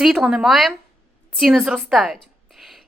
Світла немає, ціни зростають.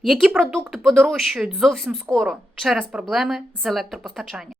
Які продукти подорожчають зовсім скоро через проблеми з електропостачанням?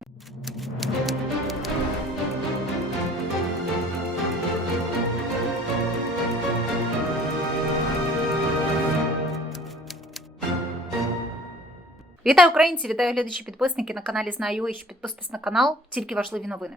Вітаю українці, вітаю глядачі, підписники на каналі Знаю їх. Підписуйтесь на канал, тільки важливі новини.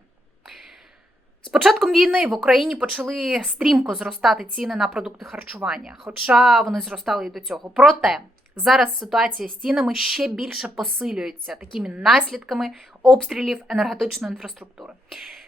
З початком війни в Україні почали стрімко зростати ціни на продукти харчування, хоча вони зростали і до цього. Проте зараз ситуація з цінами ще більше посилюється такими наслідками обстрілів енергетичної інфраструктури.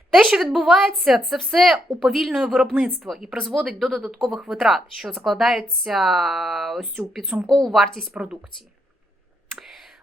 Те, що відбувається, це все уповільнює виробництво і призводить до додаткових витрат, що закладаються ось цю підсумкову вартість продукції.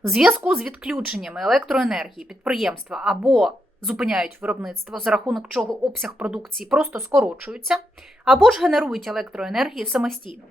В зв'язку з відключеннями електроенергії підприємства або зупиняють виробництво, за рахунок чого обсяг продукції просто скорочується, або ж генерують електроенергію самостійно.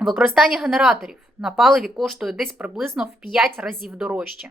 Використання генераторів на паливі коштує десь приблизно в 5 разів дорожче.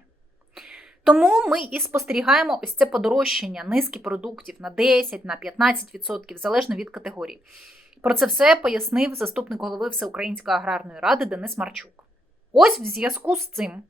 Тому ми і спостерігаємо ось це подорожчання низки продуктів на 10, на 15%, залежно від категорії. Про це все пояснив заступник голови Всеукраїнської аграрної ради Денис Марчук. Ось в зв'язку з цим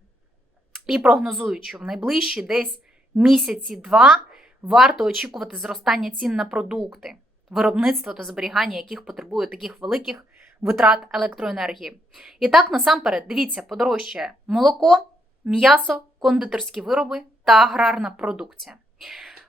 і прогнозують, що в найближчі десь місяці-два варто очікувати зростання цін на продукти, виробництво та зберігання яких потребує таких великих витрат електроенергії. І так, насамперед, дивіться, подорожчає молоко, м'ясо, кондитерські вироби та аграрна продукція.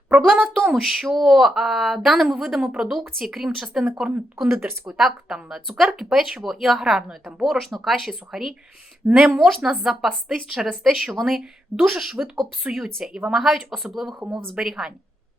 Проблема в тому, що а, даними видами продукції, крім частини кон- кондитерської, так там цукерки, печиво і аграрної, там борошно, каші, сухарі, не можна запастись через те, що вони дуже швидко псуються і вимагають особливих умов зберігання.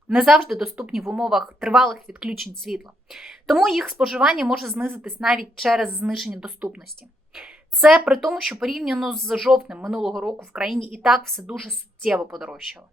Не завжди доступні в умовах тривалих відключень світла. Тому їх споживання може знизитись навіть через зниження доступності. Це при тому, що порівняно з жовтнем минулого року в країні і так все дуже суттєво подорожчало.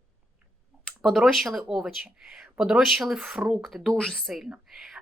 Подорожчали овочі, подорожчали фрукти дуже сильно.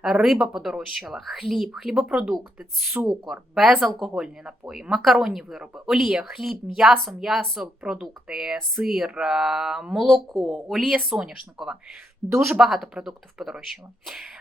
Риба подорожчала, хліб, хлібопродукти, цукор, безалкогольні напої, макаронні вироби, олія, хліб, м'ясо, м'ясопродукти, сир, е, молоко, олія соняшникова. Дуже багато продуктів подорожчало.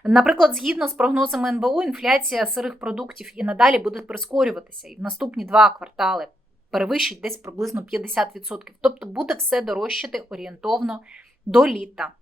Наприклад, згідно з прогнозами НБУ, інфляція сирих продуктів і надалі буде прискорюватися, і в наступні два квартали перевищить десь приблизно 50%. Тобто буде все дорожчати орієнтовно до літа.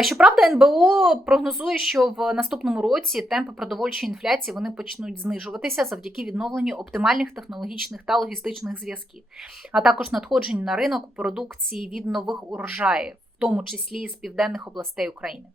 Щоправда, НБО прогнозує, що в наступному році темпи продовольчої інфляції вони почнуть знижуватися завдяки відновленню оптимальних технологічних та логістичних зв'язків, а також надходжень на ринок продукції від нових урожаїв, в тому числі з південних областей України.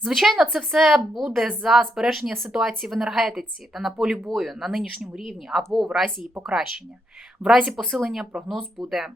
Звичайно, це все буде за збереження ситуації в енергетиці та на полі бою на нинішньому рівні або в разі її покращення. В разі посилення прогноз буде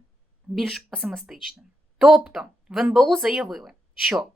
більш песимістичним. Тобто в НБУ заявили, що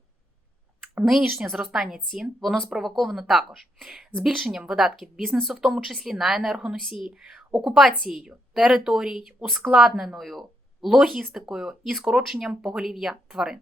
нинішнє зростання цін воно спровоковано також збільшенням видатків бізнесу, в тому числі на енергоносії, окупацією територій, ускладненою логістикою і скороченням поголів'я тварин.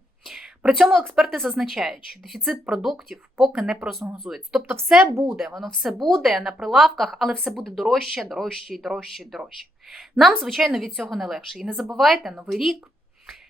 При цьому експерти зазначають, що дефіцит продуктів поки не прогнозується. Тобто, все буде, воно все буде на прилавках, але все буде дорожче, дорожче і дорожче дорожче. Нам, звичайно, від цього не легше. І не забувайте, новий рік,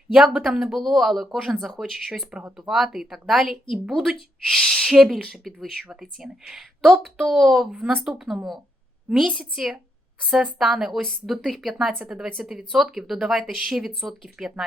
як би там не було, але кожен захоче щось приготувати і так далі, і будуть ще більше підвищувати ціни. Тобто, в наступному місяці все стане ось до тих 15-20%, додавайте ще відсотків 15-20%.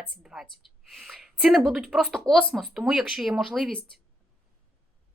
Ціни будуть просто космос, тому якщо є можливість,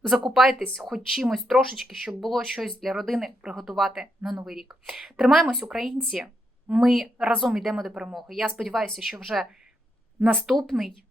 закупайтесь хоч чимось трошечки, щоб було щось для родини приготувати на новий рік. Тримаємось, українці. Ми разом йдемо до перемоги. Я сподіваюся, що вже наступний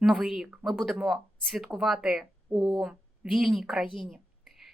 новий рік ми будемо святкувати у вільній країні.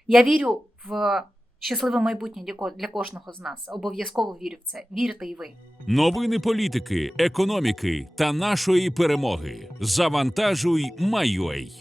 Я вірю в щасливе майбутнє для ко- для кожного з нас. Обов'язково вірю в це. Вірте і ви. Новини політики, економіки та нашої перемоги. Завантажуй, Майой.